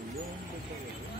Colombo, Colombo.